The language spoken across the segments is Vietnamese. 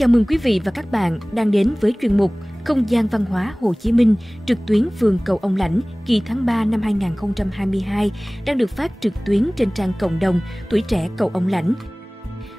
Chào mừng quý vị và các bạn đang đến với chuyên mục Không gian văn hóa Hồ Chí Minh trực tuyến phường Cầu Ông Lãnh kỳ tháng 3 năm 2022 đang được phát trực tuyến trên trang cộng đồng Tuổi trẻ Cầu Ông Lãnh.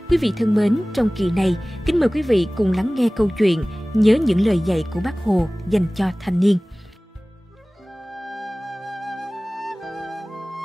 Quý vị thân mến, trong kỳ này, kính mời quý vị cùng lắng nghe câu chuyện Nhớ những lời dạy của bác Hồ dành cho thanh niên.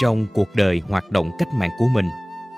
Trong cuộc đời hoạt động cách mạng của mình,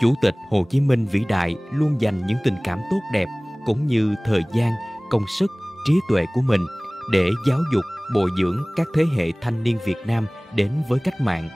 Chủ tịch Hồ Chí Minh vĩ đại luôn dành những tình cảm tốt đẹp cũng như thời gian, công sức, trí tuệ của mình để giáo dục, bồi dưỡng các thế hệ thanh niên Việt Nam đến với cách mạng,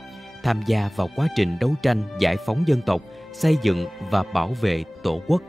tham gia vào quá trình đấu tranh giải phóng dân tộc, xây dựng và bảo vệ Tổ quốc.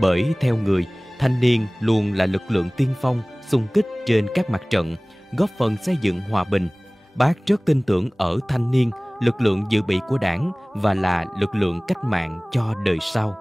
Bởi theo người, thanh niên luôn là lực lượng tiên phong, xung kích trên các mặt trận, góp phần xây dựng hòa bình. Bác rất tin tưởng ở thanh niên, lực lượng dự bị của đảng và là lực lượng cách mạng cho đời sau.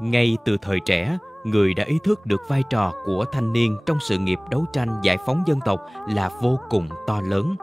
Ngay từ thời trẻ, người đã ý thức được vai trò của thanh niên trong sự nghiệp đấu tranh giải phóng dân tộc là vô cùng to lớn.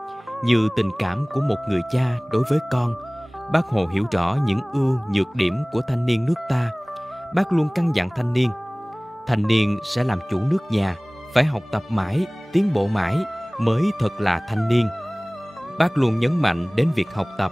Như tình cảm của một người cha đối với con, bác hồ hiểu rõ những ưu nhược điểm của thanh niên nước ta. Bác luôn căn dặn thanh niên thanh niên sẽ làm chủ nước nhà, phải học tập mãi, tiến bộ mãi mới thật là thanh niên. Bác luôn nhấn mạnh đến việc học tập,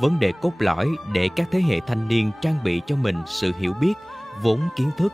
vấn đề cốt lõi để các thế hệ thanh niên trang bị cho mình sự hiểu biết, vốn kiến thức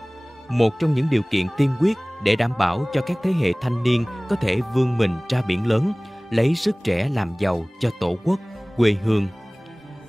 một trong những điều kiện tiên quyết để đảm bảo cho các thế hệ thanh niên có thể vươn mình ra biển lớn, lấy sức trẻ làm giàu cho tổ quốc, quê hương.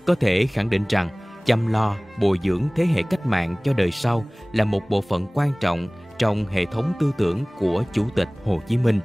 Có thể khẳng định rằng chăm lo, bồi dưỡng thế hệ cách mạng cho đời sau là một bộ phận quan trọng trong hệ thống tư tưởng của Chủ tịch Hồ Chí Minh,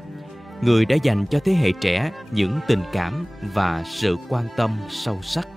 người đã dành cho thế hệ trẻ những tình cảm và sự quan tâm sâu sắc.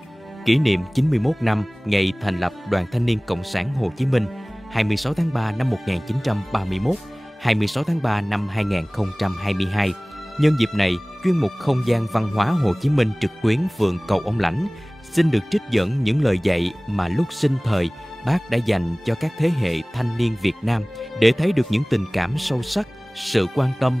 Kỷ niệm 91 năm ngày thành lập Đoàn Thanh niên Cộng sản Hồ Chí Minh – 26 tháng 3 năm 1931, 26 tháng 3 năm 2022. Nhân dịp này, chuyên mục Không gian văn hóa Hồ Chí Minh trực tuyến phường Cầu Ông Lãnh xin được trích dẫn những lời dạy mà lúc sinh thời bác đã dành cho các thế hệ thanh niên Việt Nam để thấy được những tình cảm sâu sắc, sự quan tâm,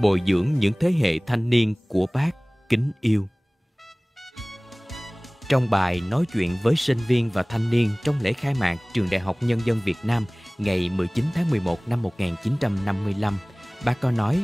bồi dưỡng những thế hệ thanh niên của bác kính yêu. Trong bài nói chuyện với sinh viên và thanh niên trong lễ khai mạc Trường Đại học Nhân dân Việt Nam ngày 19 tháng 11 năm 1955, bác có nói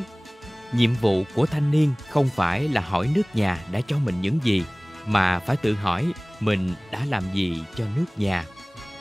Nhiệm vụ của thanh niên không phải là hỏi nước nhà đã cho mình những gì, mà phải tự hỏi mình đã làm gì cho nước nhà.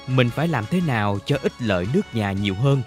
Mình phải làm thế nào cho ích lợi nước nhà nhiều hơn.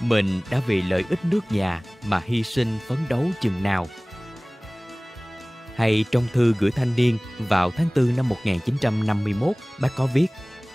Mình đã vì lợi ích nước nhà mà hy sinh phấn đấu chừng nào – hay trong thư gửi thanh niên vào tháng 4 năm 1951, bác có viết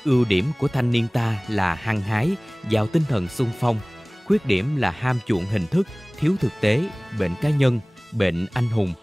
Ưu điểm của thanh niên ta là hăng hái, giàu tinh thần sung phong. Khuyết điểm là ham chuộng hình thức, thiếu thực tế, bệnh cá nhân, bệnh anh hùng.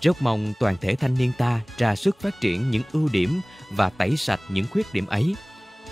Rất mong toàn thể thanh niên ta ra sức phát triển những ưu điểm và tẩy sạch những khuyết điểm ấy.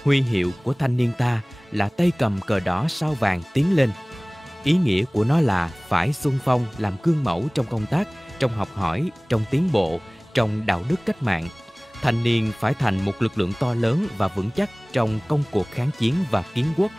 Huy hiệu của thanh niên ta là tay cầm cờ đỏ sao vàng tiến lên. Ý nghĩa của nó là phải sung phong làm gương mẫu trong công tác trong học hỏi, trong tiến bộ, trong đạo đức cách mạng. Thanh niên phải thành một lực lượng to lớn và vững chắc trong công cuộc kháng chiến và kiến quốc,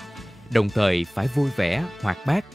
đồng thời phải vui vẻ, hoạt bát.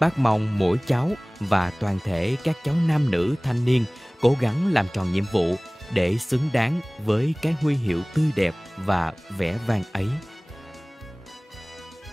Bác mong mỗi cháu và toàn thể các cháu nam nữ thanh niên cố gắng làm tròn nhiệm vụ để xứng đáng với cái huy hiệu tươi đẹp và vẻ vang ấy.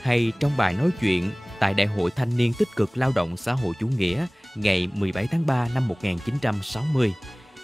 Hay trong bài nói chuyện tại Đại hội Thanh niên tích cực lao động xã hội chủ nghĩa ngày 17 tháng 3 năm 1960,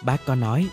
bác có nói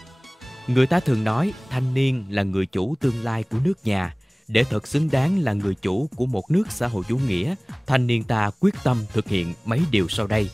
Người ta thường nói thanh niên là người chủ tương lai của nước nhà. Để thật xứng đáng là người chủ của một nước xã hội chủ nghĩa, thanh niên ta quyết tâm thực hiện mấy điều sau đây.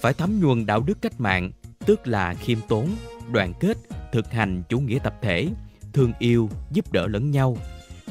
Phải thấm nhuần đạo đức cách mạng, tức là khiêm tốn, đoàn kết, thực hành chủ nghĩa tập thể, thương yêu, giúp đỡ lẫn nhau.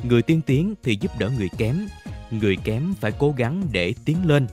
Người tiên tiến thì giúp đỡ người kém, người kém phải cố gắng để tiến lên,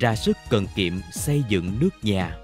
ra sức cần kiệm xây dựng nước nhà.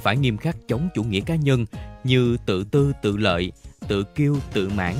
Phải nghiêm khắc chống chủ nghĩa cá nhân như tự tư tự lợi, tự kiêu tự mãn,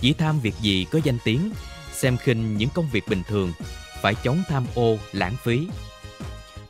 chỉ tham việc gì có danh tiếng, xem khinh những công việc bình thường, phải chống tham ô, lãng phí.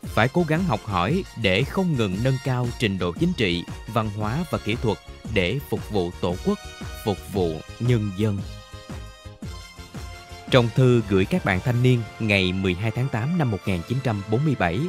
Phải cố gắng học hỏi để không ngừng nâng cao trình độ chính trị, văn hóa và kỹ thuật để phục vụ Tổ quốc, phục vụ nhân dân. Trong thư gửi các bạn thanh niên ngày 12 tháng 8 năm 1947,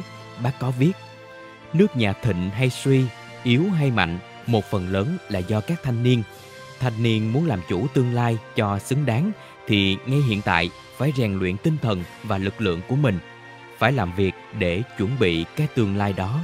bác có viết Nước nhà thịnh hay suy, yếu hay mạnh, một phần lớn là do các thanh niên. Thanh niên muốn làm chủ tương lai cho xứng đáng thì ngay hiện tại phải rèn luyện tinh thần và lực lượng của mình, phải làm việc để chuẩn bị cái tương lai đó.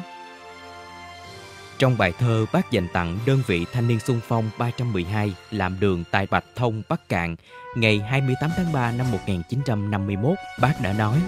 Trong bài thơ bác dành tặng đơn vị thanh niên xung phong 312 làm đường tại Bạch Thông, Bắc Cạn ngày 28 tháng 3 năm 1951, bác đã nói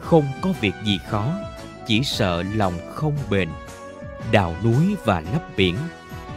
Không có việc gì khó, chỉ sợ lòng không bền. Đào núi và lấp biển,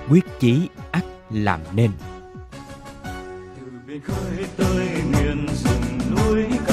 quyết chí ắt làm nên. Từ biển khơi tới miền rừng núi cao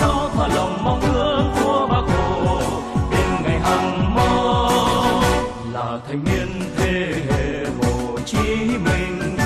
gió thỏa lòng mong ước của bác hồ. Đêm ngày hằng mơ là thanh niên thế hệ hồ chí minh.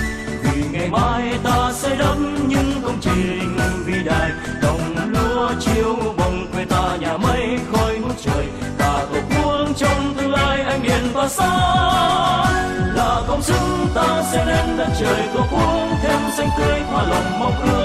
Vì ngày mai ta sẽ đắm những công trình vĩ đại. Đồng lúa chiếu bồng quê ta, nhà mây khói ngút trời. Ta tổ quốc trong tương lai anh miền và sáng. Là công sức ta sẽ lên đất trời tổ quốc thêm xanh tươi hoa lòng mong ước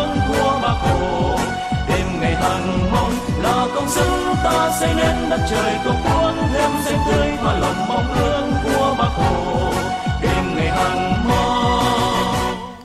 xây nên đất trời tổ quốc thêm xanh tươi hoa lòng mong ước của bác hồ đêm ngày hằng mơ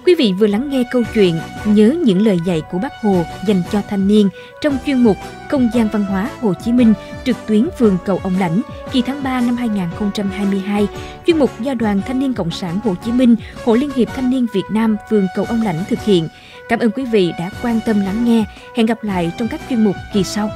Quý vị vừa lắng nghe câu chuyện Nhớ những lời dạy của bác Hồ dành cho thanh niên trong chuyên mục Không gian văn hóa Hồ Chí Minh trực tuyến phường Cầu Ông Lãnh kỳ tháng 3 năm 2022, chuyên mục do Đoàn Thanh niên Cộng sản Hồ Chí Minh, Hội Liên hiệp Thanh niên Việt Nam phường Cầu Ông Lãnh thực hiện. Cảm ơn quý vị đã quan tâm lắng nghe. Hẹn gặp lại trong các chuyên mục kỳ sau.